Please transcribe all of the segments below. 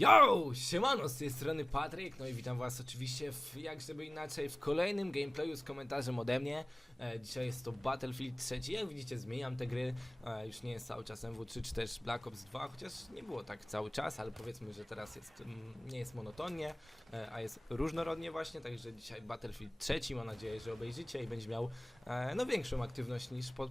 Yo! Siemano, z tej strony Patryk, no i witam was oczywiście w, jak żeby inaczej, w kolejnym gameplayu z komentarzem ode mnie. E, dzisiaj jest to Battlefield 3, jak widzicie zmieniam te gry, e, już nie jest cały czas MW3 czy też Black Ops 2, chociaż nie było tak cały czas, ale powiedzmy, że teraz jest, mm, nie jest monotonnie, e, a jest różnorodnie właśnie, także dzisiaj Battlefield 3, mam nadzieję, że obejrzycie i będzie miał e, no większą aktywność niż pod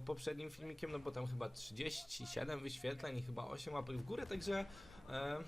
poprzednim filmikiem, no bo tam chyba 37 wyświetleń i chyba 8 łapek w górę, także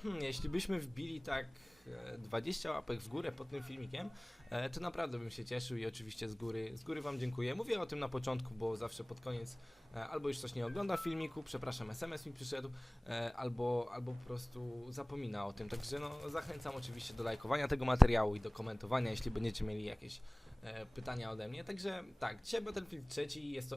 hmm, jeśli byśmy wbili tak e, 20 łapek w górę pod tym filmikiem, e, to naprawdę bym się cieszył i oczywiście z góry, z góry Wam dziękuję. Mówię o tym na początku, bo zawsze pod koniec e, albo już ktoś nie ogląda filmiku, przepraszam, SMS mi przyszedł, e, albo, albo po prostu zapomina o tym. Także no, zachęcam oczywiście do lajkowania tego materiału i do komentowania, jeśli będziecie mieli jakieś e, pytania ode mnie. Także tak, dzisiaj Battlefield 3 jest to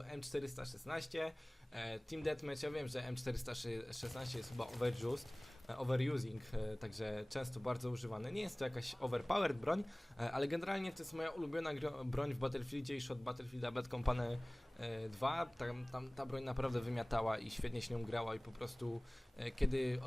M416. E, Team Deathmatch, ja wiem, że M416 jest chyba overused, e, overusing, e, także często bardzo używany. Nie jest to jakaś overpowered broń, e, ale generalnie to jest moja ulubiona broń w Battlefieldzie i od Battlefielda Bad Company e, 2. Tam, tam ta broń naprawdę wymiatała i świetnie się nią grała i po prostu e, kiedy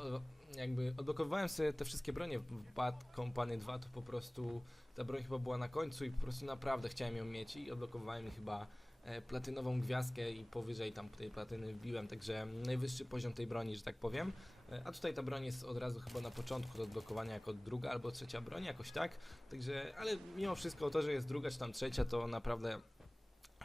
jakby odblokowywałem sobie te wszystkie bronie w Bad Company 2, to po prostu ta broń chyba była na końcu i po prostu naprawdę chciałem ją mieć i odblokowałem chyba e, platynową gwiazdkę i powyżej tam tej platyny wbiłem, także najwyższy poziom tej broni, że tak powiem. E, A tutaj ta broń jest od razu chyba na początku do odblokowania jako druga albo trzecia broń, jakoś tak. Także, ale mimo wszystko to, że jest druga czy tam trzecia, to naprawdę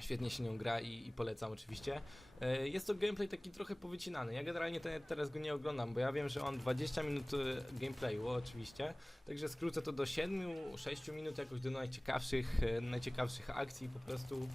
świetnie się nią gra i, i polecam oczywiście. E, Jest to gameplay taki trochę powycinany. Ja generalnie te, teraz go nie oglądam, bo ja wiem, że on 20 minut e, gameplayu oczywiście. Także skrócę to do 7-6 minut jakoś do najciekawszych, najciekawszych akcji po prostu.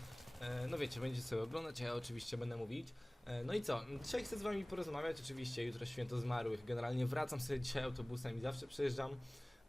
No wiecie, będziecie sobie oglądać, a ja oczywiście będę mówić. E, No i co? Dzisiaj chcę z wami porozmawiać, oczywiście jutro święto zmarłych. Generalnie wracam sobie dzisiaj autobusem i zawsze przejeżdżam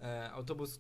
e, autobus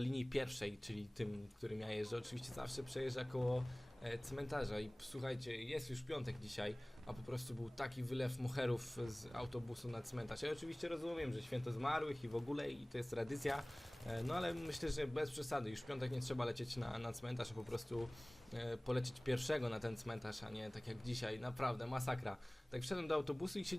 linii pierwszej, czyli tym, którym ja jeżdżę. Oczywiście zawsze przejeżdża koło e, cmentarza i słuchajcie, jest już piątek dzisiaj, a po prostu był taki wylew moherów z autobusu na cmentarz. Ja oczywiście rozumiem, że święto zmarłych i w ogóle i to jest tradycja, e, no ale myślę, że bez przesady, już w piątek nie trzeba lecieć na, na cmentarz, a po prostu e, polecieć pierwszego na ten cmentarz, a nie tak jak dzisiaj, naprawdę masakra. Tak wszedłem do autobusu i się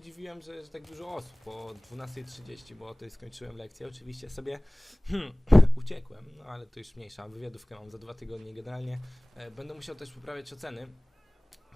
dziwiłem, że, że tak dużo osób po 12.30, bo o tej skończyłem lekcję. Oczywiście sobie hmm, uciekłem, no ale to już mniejsza. Wywiadówkę mam za dwa tygodnie generalnie. E, będę musiał też poprawiać oceny.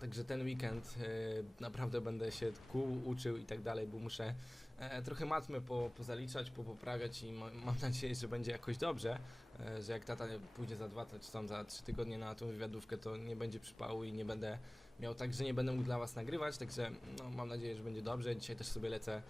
Także ten weekend e, naprawdę będę się kół uczył i tak dalej, bo muszę e, trochę matmy po, pozaliczać, popoprawiać i ma, mam nadzieję, że będzie jakoś dobrze, e, że jak tata pójdzie za dwa czy tam za trzy tygodnie na tą wywiadówkę, to nie będzie przypału i nie będę miał tak, że nie będę mógł dla was nagrywać, także no, mam nadzieję, że będzie dobrze. Dzisiaj też sobie lecę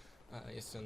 jeszcze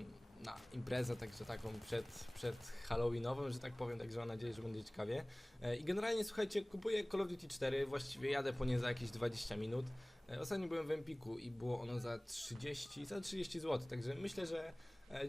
na imprezę, także taką przed, przed Halloweenową, że tak powiem, także mam nadzieję, że będzie ciekawie. E, I generalnie słuchajcie, kupuję Call of Duty 4, właściwie jadę po nie za jakieś 20 minut. E, Ostatnio byłem w Empiku i było ono za 30, za 30 zł, także myślę, że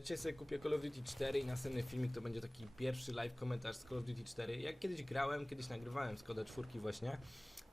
dzisiaj sobie kupię Call of Duty 4 i następny filmik to będzie taki pierwszy live komentarz z Call of Duty 4. Jak kiedyś grałem, kiedyś nagrywałem z Koda 4 właśnie,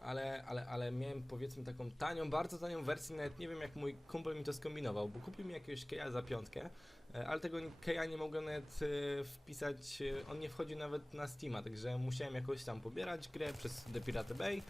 ale, ale, ale miałem powiedzmy taką tanią, bardzo tanią wersję, nawet nie wiem jak mój kumpel mi to skombinował, bo kupił mi jakiegoś keja za piątkę, e, ale tego keja nie mogłem nawet e, wpisać, e, on nie wchodzi nawet na Steama, także musiałem jakoś tam pobierać grę przez The Pirate Bay e,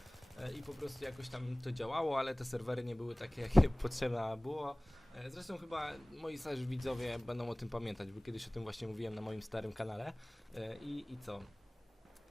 i po prostu jakoś tam to działało, ale te serwery nie były takie, jakie potrzeba było. E, Zresztą chyba moi starzy widzowie będą o tym pamiętać, bo kiedyś o tym właśnie mówiłem na moim starym kanale. E, I, i co?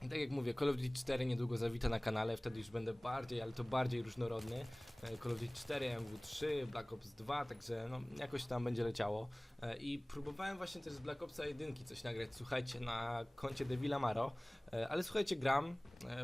Tak jak mówię, Call of Duty 4 niedługo zawita na kanale, wtedy już będę bardziej, ale to bardziej różnorodny. E, Call of Duty 4, MW3, Black Ops 2, także no jakoś tam będzie leciało. E, I próbowałem właśnie też z Black Opsa 1 coś nagrać, słuchajcie, na koncie Devila Maro, E, ale słuchajcie, gram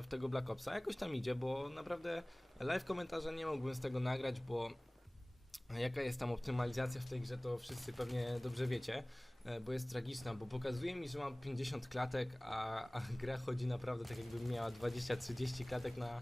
w tego Black Opsa, jakoś tam idzie, bo naprawdę live komentarza nie mógłbym z tego nagrać, bo jaka jest tam optymalizacja w tej grze, to wszyscy pewnie dobrze wiecie, e, bo jest tragiczna, bo pokazuje mi, że mam 50 klatek, a, a gra chodzi naprawdę tak jakby miała 20-30 klatek na,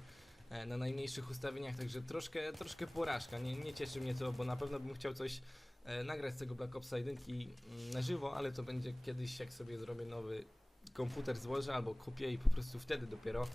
e, na najmniejszych ustawieniach, także troszkę, troszkę porażka, nie, nie cieszy mnie to, bo na pewno bym chciał coś e, nagrać z tego Black Opsa 1 mm, na żywo, ale to będzie kiedyś, jak sobie zrobię nowy komputer złożę albo kupię i po prostu wtedy dopiero,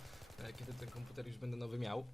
kiedy ten komputer już będę nowy miał.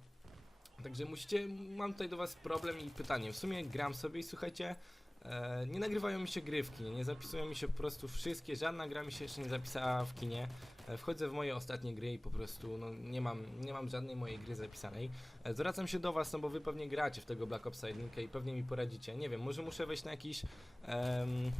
Także musicie, mam tutaj do was problem i pytanie. W sumie gram sobie i słuchajcie, E, nie nagrywają mi się gry w kinie, nie zapisują mi się po prostu wszystkie, żadna gra mi się jeszcze nie zapisała w kinie. E, wchodzę w moje ostatnie gry i po prostu no, nie, mam, nie mam żadnej mojej gry zapisanej. E, zwracam się do was, no bo wy pewnie gracie w tego Black Opsa 1 i pewnie mi poradzicie. Nie wiem, może muszę wejść na jakiś,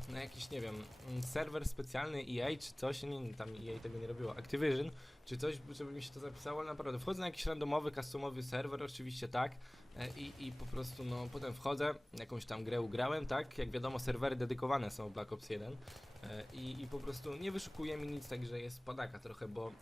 na jakiś, nie wiem, serwer specjalny EA czy coś, nie, tam EA tego nie robiło, Activision, czy coś, żeby mi się to zapisało, ale naprawdę wchodzę na jakiś randomowy, customowy serwer, oczywiście tak, e, i, i po prostu, no, potem wchodzę, jakąś tam grę ugrałem, tak, jak wiadomo, serwery dedykowane są Black Ops 1 e, i, i po prostu nie wyszukuje mi nic, także jest padaka trochę, bo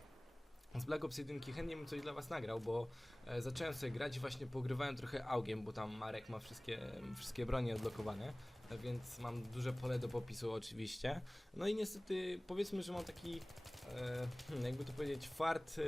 z Black Ops 1 chętnie bym coś dla was nagrał, bo e, zacząłem sobie grać i właśnie pogrywałem trochę augiem, bo tam Marek ma wszystkie, wszystkie broni odblokowane, e, więc mam duże pole do popisu oczywiście. No i niestety powiedzmy, że mam taki, e, hmm, jakby to powiedzieć, fart, e,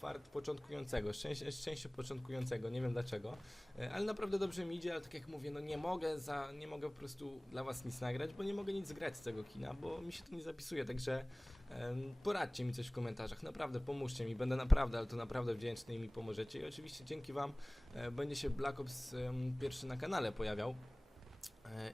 fart początkującego, szczęście, szczęście początkującego, nie wiem dlaczego, e, ale naprawdę dobrze mi idzie, ale tak jak mówię, no nie mogę za, nie mogę po prostu dla was nic nagrać, bo nie mogę nic grać z tego kina, bo mi się to nie zapisuje, także Em, Poradźcie mi coś w komentarzach, naprawdę pomóżcie mi, będę naprawdę, ale to naprawdę wdzięczny i mi pomożecie. I oczywiście dzięki Wam e, będzie się Black Ops em, pierwszy na kanale pojawiał.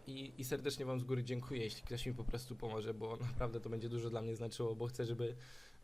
I, I serdecznie Wam z góry dziękuję, jeśli ktoś mi po prostu pomoże, bo naprawdę to będzie dużo dla mnie znaczyło, bo chcę, żeby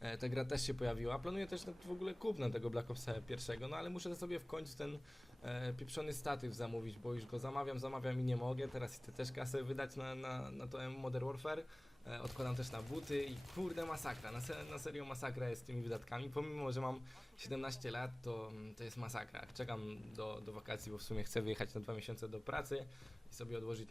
e, ta gra też się pojawiła. Planuję też w ogóle kupno tego Black Opsa pierwszego, no ale muszę sobie w końcu ten e, pieprzony statyw zamówić, bo już go zamawiam, zamawiam i nie mogę. Teraz chcę też kasę wydać na, na, na to Modern Warfare. E, odkładam też na buty i kurde masakra, na, se, na serio masakra jest z tymi wydatkami, pomimo, że mam 17 lat, to, mm, to jest masakra. Czekam do, do wakacji, bo w sumie chcę wyjechać na dwa miesiące do pracy i sobie odłożyć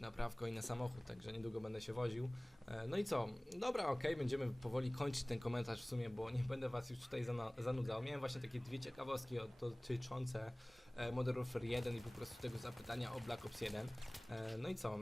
naprawkę i na samochód, także niedługo będę się woził. E, no i co? Dobra, okej, będziemy powoli kończyć ten komentarz w sumie, bo nie będę was już tutaj zanudzał. Miałem właśnie takie dwie ciekawostki dotyczące e, Modern Warfare 1 i po prostu tego zapytania o Black Ops 1. E, no i co?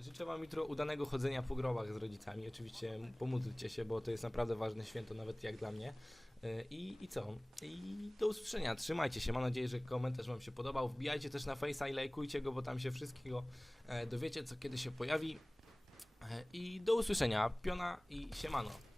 Życzę wam jutro udanego chodzenia po grobach z rodzicami. Oczywiście pomódlcie się, bo to jest naprawdę ważne święto, nawet jak dla mnie. E, I, I co? I do usłyszenia. Trzymajcie się. Mam nadzieję, że komentarz wam się podobał. Wbijajcie też na Face'a i lajkujcie go, bo tam się wszystkiego e, dowiecie, co kiedy się pojawi. E, I do usłyszenia. Piona i siemano.